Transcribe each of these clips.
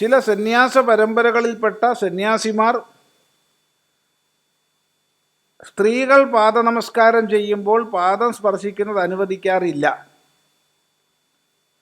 ചില സന്യാസ പരമ്പരകളിൽപ്പെട്ട സന്യാസിമാർ സ്ത്രീകൾ പാദ നമസ്കാരം ചെയ്യുമ്പോൾ പാദം സ്പർശിക്കുന്നത് അനുവദിക്കാറില്ല.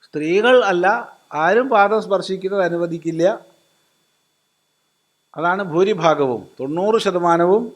സ്ത്രീകൾ അല്ല ആരും പാദം സ്പർശിക്കുന്നത് അനുവദിക്കില്ല. അതാണ് ഭൂരിഭാഗവും. തൊണ്ണൂറ് ശതമാനവും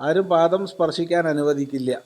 ആരും പാദം സ്പർശിക്കാൻ അനുവദിക്കില്ല.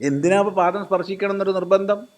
എന്തിനാ പാദം സ്പർശിക്കണം എന്നൊരു നിർബന്ധം?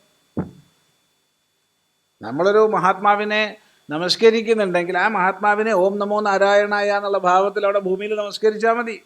നമ്മളൊരു മഹാത്മാവിനെ നമസ്കരിക്കുന്നുണ്ടെങ്കിൽ ആ മഹാത്മാവിനെ ഓം നമോ നാരായണായ എന്നുള്ള ഭാവത്തിൽ അവിടെ ഭൂമിയിൽ നമസ്കരിച്ചാൽ മതി.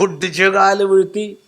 പൊട്ടിച്ച് കാൽ വീഴ്ത്തി.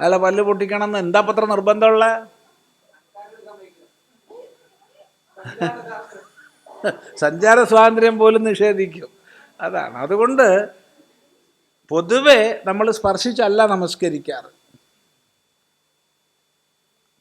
അയാളെ പല്ല് പൊട്ടിക്കണം എന്ന് എന്താ പത്ര നിർബന്ധമുള്ള? സഞ്ചാര സ്വാതന്ത്ര്യം പോലും നിഷേധിക്കും. അതാണ്. അതുകൊണ്ട് പൊതുവെ നമ്മൾ സ്പർശിച്ചല്ല നമസ്കരിക്കാറ്.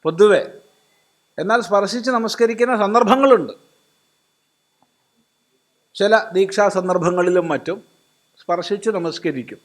പൊതുവെ. എന്നാൽ സ്പർശിച്ച് നമസ്കരിക്കുന്ന സന്ദർഭങ്ങളുണ്ട്. ചില ദീക്ഷാ സന്ദർഭങ്ങളിലും മറ്റും സ്പർശിച്ച് നമസ്കരിക്കും.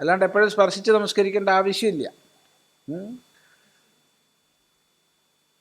അല്ലാണ്ട് എപ്പോഴും സ്പർശിച്ച് നമസ്കരിക്കേണ്ട ആവശ്യമില്ല.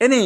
ഇനി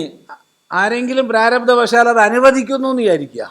ആരെങ്കിലും പ്രാരബ്ധവശാൽ അത് അനുവദിക്കുന്നു എന്ന് വിചാരിക്കുക.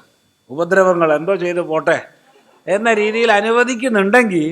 ഉപദ്രവങ്ങൾ എന്തോ ചെയ്ത് പോട്ടെ എന്ന രീതിയിൽ അനുവദിക്കുന്നുണ്ടെങ്കിൽ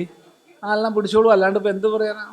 ആളെല്ലാം പിടിച്ചോളൂ. അല്ലാണ്ട് ഇപ്പം എന്ത് പറയാനാ?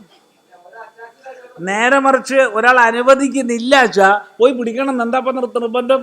നേരെ മറിച്ച് ഒരാൾ അനുവദിക്കുന്നില്ല വെച്ചാ പോയി പിടിക്കണം എന്താ ഇപ്പം നിർബന്ധം?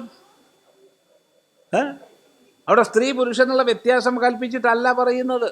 ഏ? അവിടെ സ്ത്രീ പുരുഷൻ എന്നുള്ള വ്യത്യാസം കൽപ്പിച്ചിട്ടല്ല പറയുന്നത്.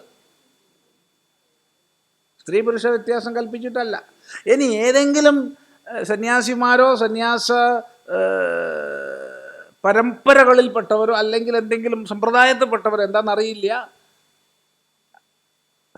സ്ത്രീ പുരുഷ വ്യത്യാസം കൽപ്പിച്ചിട്ടല്ല. ഇനി ഏതെങ്കിലും സന്യാസിമാരോ സന്യാസ പരമ്പരകളിൽപ്പെട്ടവരോ അല്ലെങ്കിൽ എന്തെങ്കിലും സമ്പ്രദായത്തിൽപ്പെട്ടവരോ എന്താണെന്നറിയില്ല.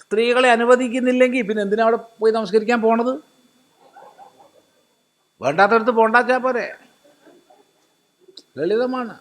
സ്ത്രീകളെ അനുവദിക്കുന്നില്ലെങ്കിൽ പിന്നെ എന്തിനാ അവിടെ പോയി നമസ്കരിക്കാൻ പോണത്? വേണ്ടാത്തടത്ത് പോണ്ടാച്ചാ പോരെ. ലളിതമാണ്.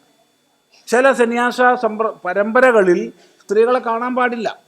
ചില സന്യാസ സമ്പ്ര പരമ്പരകളിൽ സ്ത്രീകളെ കാണാൻ പാടില്ല.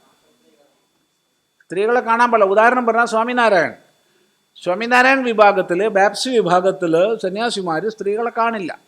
സ്ത്രീകളെ കാണാൻ പാടില്ല. ഉദാഹരണം പറഞ്ഞാൽ സ്വാമിനാരായൺ സ്വാമിനാരായൺ വിഭാഗത്തിൽ ബാപ്സി വിഭാഗത്തിൽ സന്യാസിമാർ സ്ത്രീകളെ കാണില്ല.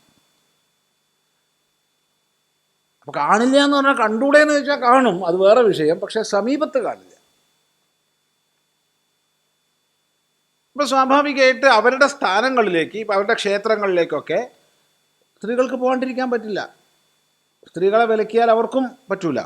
അപ്പോൾ കാണില്ല എന്ന് പറഞ്ഞാൽ കണ്ടൂടെ എന്ന് ചോദിച്ചാൽ കാണും. അത് വേറെ വിഷയം. പക്ഷെ സമീപത്ത് കാണില്ല. ഇപ്പം സ്വാഭാവികമായിട്ട് അവരുടെ സ്ഥാനങ്ങളിലേക്ക് ഇപ്പം അവരുടെ ക്ഷേത്രങ്ങളിലേക്കൊക്കെ സ്ത്രീകൾക്ക് പോകാണ്ടിരിക്കാൻ പറ്റില്ല. സ്ത്രീകളെ വിലക്കിയാൽ അവർക്കും പറ്റൂല.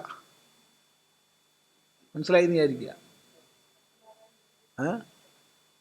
മനസ്സിലായി വിചാരിക്കുക?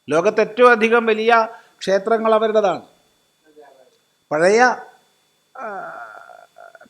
ലോകത്ത് ഏറ്റവും അധികം വലിയ ക്ഷേത്രങ്ങൾ അവരുടേതാണ്. പഴയ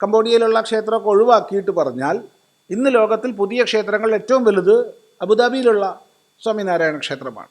കംബോഡിയയിലുള്ള ക്ഷേത്രമൊക്കെ ഒഴിവാക്കിയിട്ട് പറഞ്ഞാൽ ഇന്ന് ലോകത്തിൽ പുതിയ ക്ഷേത്രങ്ങളിൽ ഏറ്റവും വലുത് അബുദാബിയിലുള്ള സ്വാമിനാരായണ ക്ഷേത്രമാണ്.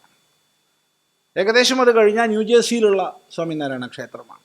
ഏകദേശം അത് കഴിഞ്ഞാൽ ന്യൂജേഴ്സിയിലുള്ള സ്വാമിനാരായണ ക്ഷേത്രമാണ്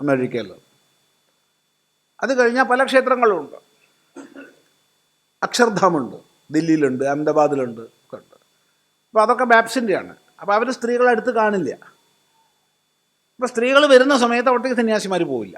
അമേരിക്കയിൽ അത് കഴിഞ്ഞാൽ പല ക്ഷേത്രങ്ങളുമുണ്ട് അക്ഷർധാമുണ്ട് ദില്ലിയിലുണ്ട് അഹമ്മദാബാദിലുണ്ട് ഒക്കെ ഉണ്ട്. അപ്പോൾ അതൊക്കെ ബാപ്സിന്റെയാണ് അപ്പോൾ അവർ സ്ത്രീകളെ അടുത്ത് കാണില്ല. അപ്പോൾ സ്ത്രീകൾ വരുന്ന സമയത്ത് അവിടത്തേക്ക് സന്യാസിമാർ പോവില്ല.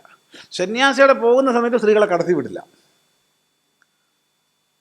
സന്യാസിയുടെ പോകുന്ന സമയത്ത് സ്ത്രീകളെ കടത്തി വിടില്ല.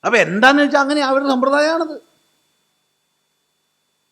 അപ്പോൾ എന്താണെന്ന് വെച്ചാൽ അങ്ങനെ അവരുടെ സമ്പ്രദായമാണത്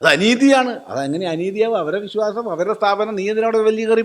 അത് അനീതിയാണ്. അതങ്ങനെ അനീതിയാവും? അവരുടെ വിശ്വാസം അവരുടെ സ്ഥാപനം നീ എന്തിനവിടെ വലിയ കയറി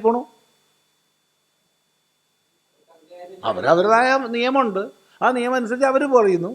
അവരവരുടേതായ നിയമമുണ്ട്. ആ നിയമം അനുസരിച്ച് അവർ പറയുന്നു.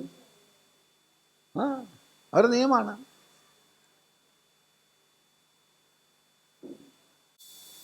ആ അവരുടെ നിയമമാണ്.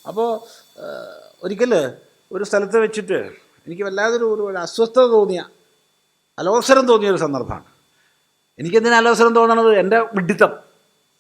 അപ്പോൾ ഒരിക്കൽ ഒരു സ്ഥലത്ത് വെച്ചിട്ട് എനിക്ക് വല്ലാതൊരു ഒരു അസ്വസ്ഥത തോന്നിയ അലോസരം തോന്നിയ ഒരു സന്ദർഭമാണ്. എനിക്കെന്തിനാ അലോസരം തോന്നണത്? എന്റെ വിഡിത്തം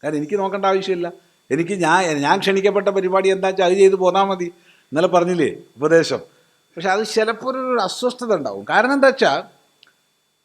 കാരണം എനിക്ക് നോക്കേണ്ട ആവശ്യമില്ല. എനിക്ക് ഞാൻ ഞാൻ ക്ഷണിക്കപ്പെട്ട പരിപാടി എന്താ വെച്ചാൽ അത് ചെയ്ത് പോന്നാൽ മതി. ഇന്നലെ പറഞ്ഞില്ലേ ഉപദേശം. പക്ഷെ അത് ചിലപ്പോൾ ഒരു അസ്വസ്ഥത ഉണ്ടാവും. കാരണം എന്താ വെച്ചാൽ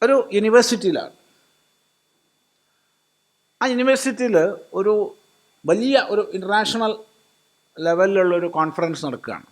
ഒരു യൂണിവേഴ്സിറ്റിയിലാണ് ആ യൂണിവേഴ്സിറ്റിയിൽ ഒരു വലിയ ഒരു ഇന്റർനാഷണൽ ലെവലിലുള്ള ഒരു കോൺഫറൻസ് നടക്കുകയാണ്.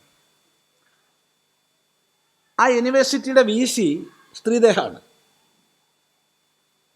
ആ യൂണിവേഴ്സിറ്റിയുടെ വി സി സ്ത്രീദേഹമാണ്.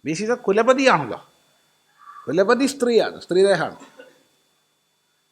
വി സി കുലപതിയാണല്ലോ. കുലപതി സ്ത്രീയാണ് സ്ത്രീദേഹമാണ്.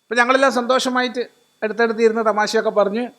അപ്പം ഞങ്ങളെല്ലാം സന്തോഷമായിട്ട് അടുത്തടുത്ത് ഇരുന്ന് തമാശയൊക്കെ പറഞ്ഞ്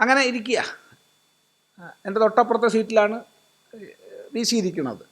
അങ്ങനെ ഇരിക്കുക. എന്റെ തൊട്ടപ്പുറത്തെ സീറ്റിലാണ് വി സി ഇരിക്കുന്നത്.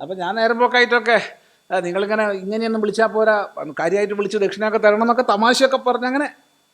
അപ്പം ഞാൻ നേരമ്പോക്കായിട്ടൊക്കെ പോക്കായിട്ടൊക്കെ നിങ്ങളിങ്ങനെ ഇങ്ങനെയൊന്നും വിളിച്ചാൽ പോരാ കാര്യമായിട്ട് വിളിച്ച് ദക്ഷിണയൊക്കെ തരണം എന്നൊക്കെ തമാശയൊക്കെ പറഞ്ഞ് അങ്ങനെ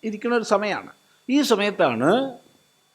ഇരിക്കുന്ന ഒരു സമയമാണ്. ഈ സമയത്താണ്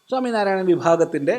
സ്വാമിനാരായണ വിഭാഗത്തിന്റെ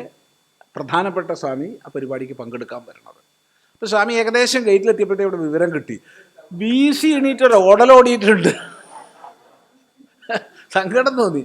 പ്രധാനപ്പെട്ട സ്വാമി ആ പരിപാടിക്ക് പങ്കെടുക്കാൻ വരണത് അപ്പോൾ സ്വാമി ഏകദേശം ഗേറ്റിലെത്തിയപ്പോഴത്തേ ഇവിടെ വിവരം കിട്ടി. ബി സി എണീറ്റൊരു ഓടലോടിയിട്ടുണ്ട് സങ്കടം തോന്നി.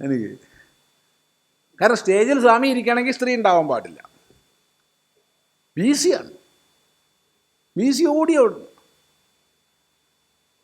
എനിക്ക്. കാരണം സ്റ്റേജിൽ സ്വാമി ഇരിക്കണമെങ്കിൽ സ്ത്രീ ഉണ്ടാവാൻ പാടില്ല. ബി സി ആണ്. ബി ഓടി ഓടുന്നു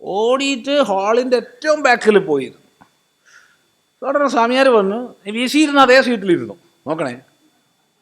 ഓടിയിട്ട് ഹാളിന്റെ ഏറ്റവും ബാക്കിൽ പോയിരുന്നു ഉടനെ സ്വാമിയാർ വന്നു. ബി സി ഇരുന്ന് അതേ സീറ്റിലിരുന്നു നോക്കണേ.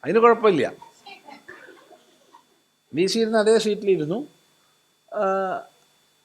അതിന് കുഴപ്പമില്ല. ബി സി ഇരുന്ന് അതേ സീറ്റിലിരുന്നു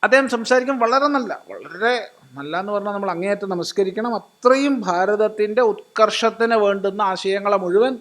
അദ്ദേഹം സംസാരിക്കാൻ വളരെ നല്ല വളരെ നല്ല എന്ന് പറഞ്ഞാൽ നമ്മൾ അങ്ങേയറ്റം നമസ്കരിക്കണം. അത്രയും ഭാരതത്തിന്റെ ഉത്കർഷത്തിന് വേണ്ടുന്ന ആശയങ്ങളെ മുഴുവൻ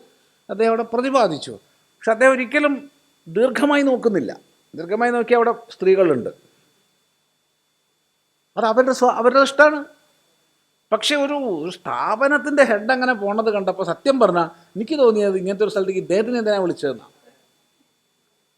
അദ്ദേഹം അവിടെ പ്രതിപാദിച്ചു. പക്ഷെ അദ്ദേഹം ഒരിക്കലും ദീർഘമായി നോക്കുന്നില്ല. ദീർഘമായി നോക്കിയാൽ അവിടെ സ്ത്രീകളുണ്ട്. അത് അവരുടെ സ്വ അവരുടെ ഇഷ്ടമാണ് പക്ഷെ ഒരു സ്ഥാപനത്തിന്റെ ഹെഡ് അങ്ങനെ പോണത് കണ്ടപ്പോൾ സത്യം പറഞ്ഞാൽ എനിക്ക് തോന്നിയത് ഇങ്ങനത്തെ ഒരു സ്ഥലത്തേക്ക് ഇദ്ദേഹത്തിന് എന്തിനാ വിളിച്ചതെന്നാണ്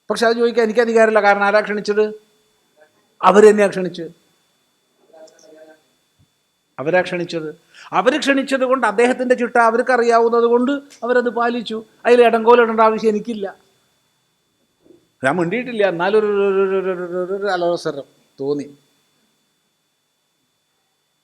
പക്ഷെ അത് ചോദിക്കാൻ എനിക്ക് അധികാരമില്ല. കാരണം ആരാ ക്ഷണിച്ചത്? അവർ തന്നെയാ ക്ഷണിച്ചത്? അവരാ ക്ഷണിച്ചത്. അവർ ക്ഷണിച്ചത് കൊണ്ട് അദ്ദേഹത്തിന്റെ ചിട്ട അവർക്ക് അറിയാവുന്നത് കൊണ്ട് അവരത് പാലിച്ചു. അതിൽ ഇടങ്കോലിടേണ്ട ആവശ്യം എനിക്കില്ല. ഞാൻ മിണ്ടിയിട്ടില്ല. എന്നാലൊരു അലോസരം തോന്നി.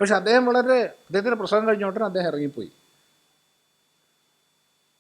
പക്ഷെ അദ്ദേഹം വളരെ അദ്ദേഹത്തിന്റെ പ്രസംഗം കഴിഞ്ഞ ഉടനെ അദ്ദേഹം ഇറങ്ങിപ്പോയി.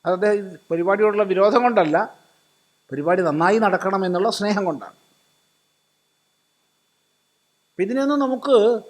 അത് അദ്ദേഹം പരിപാടിയോടുള്ള വിരോധം കൊണ്ടല്ല പരിപാടി നന്നായി നടക്കണം എന്നുള്ള സ്നേഹം കൊണ്ടാണ്. ഇതിനൊന്നും നമുക്ക്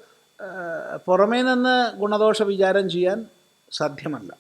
പുറമേ നിന്ന് ഗുണദോഷ വിചാരം ചെയ്യാൻ സാധ്യമല്ല.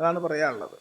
അതാണ് പറയാനുള്ളത്.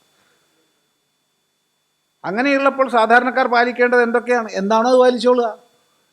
അങ്ങനെയുള്ളപ്പോൾ സാധാരണക്കാർ പാലിക്കേണ്ടത് എന്തൊക്കെയാണ്? എന്താണോ അത് പാലിച്ചോളുക.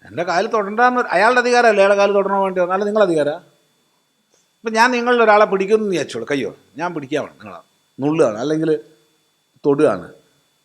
എന്റെ കാൽ തൊടണ്ടെന്ന് അയാളുടെ അധികാരമല്ല അയാളുടെ കാൽ തൊടണോ വേണ്ടി വന്നാലും നിങ്ങൾ അധികാരമാണ് ഇപ്പം ഞാൻ നിങ്ങളിൽ ഒരാളെ പിടിക്കുന്നു എന്ന് വിചാരിച്ചോളൂ. കയ്യോ? ഞാൻ പിടിക്കാമാണ് നിങ്ങളെ നുള്ളുകയാണ്. അല്ലെങ്കിൽ തൊടുകയാണ്.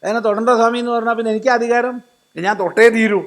അതിനെ തൊടണ്ട സ്വാമി എന്ന് പറഞ്ഞാൽ പിന്നെ എനിക്ക് അധികാരം? ഞാൻ തൊട്ടേ തീരൂ.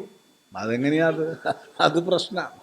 അതെങ്ങനെയാ അത്? അത് പ്രശ്നമാണ്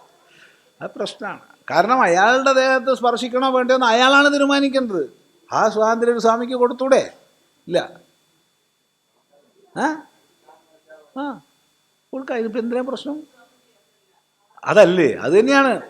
അത് പ്രശ്നമാണ്. കാരണം അയാളുടെ ദേഹത്ത് സ്പർശിക്കണോ വേണ്ടോ എന്ന് അയാളാണ് തീരുമാനിക്കേണ്ടത്. ആ സ്വാതന്ത്ര്യം സ്വാമിക്ക് കൊടുത്തൂടെ? ഇല്ല. ആ? ആ. കൊടുക്കാം ഇതിപ്പോൾ എന്തിനാ പ്രശ്നം? അതല്ലേ അത് തന്നെയാണ്.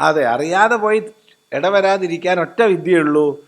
അതെ അറിയാതെ പോയി ഇടവരാതിരിക്കാൻ ഒറ്റ വിദ്യയുള്ളൂ.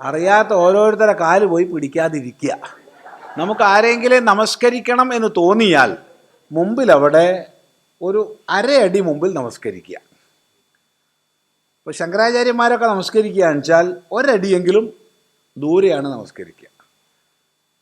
അറിയാത്ത ഓരോരുത്തരെ കാൽ പോയി പിടിക്കാതിരിക്കുക. നമുക്ക് ആരെങ്കിലും നമസ്കരിക്കണം എന്ന് തോന്നിയാൽ മുമ്പിൽ അവിടെ ഒരു അരയടി മുമ്പിൽ നമസ്കരിക്കുക. ഇപ്പോൾ ശങ്കരാചാര്യന്മാരൊക്കെ നമസ്കരിക്കുകയാണെന്ന് വെച്ചാൽ ഒരടിയെങ്കിലും ദൂരെയാണ് നമസ്കരിക്കുക.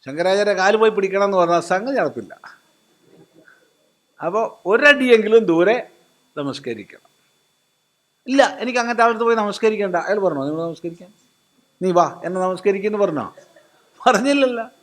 ശങ്കരാചാര്യ കാൽ പോയി പിടിക്കണം എന്ന് പറഞ്ഞാൽ സംഗതി നടപ്പില്ല അപ്പോൾ ഒരടിയെങ്കിലും ദൂരെ നമസ്കരിക്കണം. ഇല്ല എനിക്ക് അങ്ങനത്തെ അവിടുത്തെ പോയി നമസ്കരിക്കേണ്ട. അയാൾ പറഞ്ഞോ നിങ്ങൾ നമസ്കരിക്കാൻ? നീ വാ എന്നെ നമസ്കരിക്കുന്നു പറഞ്ഞോ? പറഞ്ഞില്ലല്ലോ.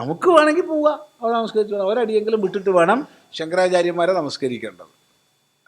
നമുക്ക് വേണമെങ്കിൽ പോവുക അവിടെ നമസ്കരിച്ചു വേണം. ഒരടിയെങ്കിലും വിട്ടിട്ട് വേണം ശങ്കരാചാര്യന്മാരെ നമസ്കരിക്കേണ്ടത്.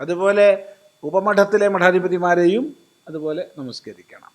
അതുപോലെ ഉപമഠത്തിലെ മഠാധിപതിമാരെയും അതുപോലെ നമസ്കരിക്കണം.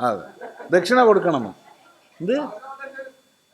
അതെ. ദക്ഷിണ കൊടുക്കണമോ എന്ത്?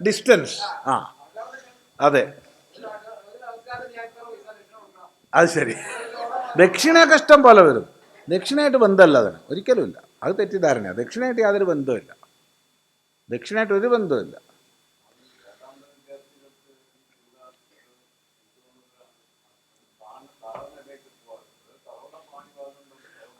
ഡിസ്റ്റൻസ്. ആ. അതെ. അത് ശരി. ദക്ഷിണയൊക്കെ കഷ്ടം പോലെ വരും. ദക്ഷിണയായിട്ട് ബന്ധമല്ല അതിന്. ഒരിക്കലുമില്ല അത് തെറ്റിദ്ധാരണയാണ് ദക്ഷിണയായിട്ട് യാതൊരു ബന്ധവുമില്ല. ദക്ഷിണയായിട്ട് ഒരു ബന്ധമില്ല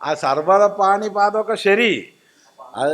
ആ സർവത പാണിപാദമൊക്കെ ശരി. അത്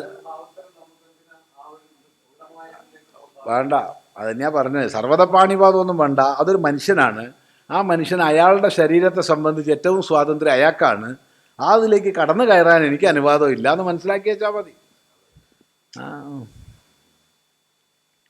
വേണ്ട. അത് തന്നെയാ പറഞ്ഞത്. സർവത പാണിപാദമൊന്നും വേണ്ട. അതൊരു മനുഷ്യനാണ്. ആ മനുഷ്യൻ അയാളുടെ ശരീരത്തെ സംബന്ധിച്ച് ഏറ്റവും സ്വാതന്ത്ര്യം അയാൾക്കാണ്. ആ അതിലേക്ക് കടന്നു കയറാൻ എനിക്ക് അനുവാദം ഇല്ല എന്ന് മനസ്സിലാക്കി വെച്ചാൽ മതി. ആ.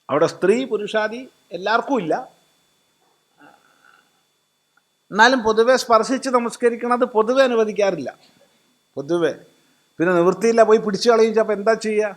അവിടെ സ്ത്രീ പുരുഷാദി എല്ലാവർക്കും ഇല്ല. എന്നാലും പൊതുവെ സ്പർശിച്ച് നമസ്കരിക്കണത് പൊതുവെ അനുവദിക്കാറില്ല. പൊതുവെ. പിന്നെ നിവൃത്തിയില്ല പോയി പിടിച്ചു കളയും എന്താ ചെയ്യുക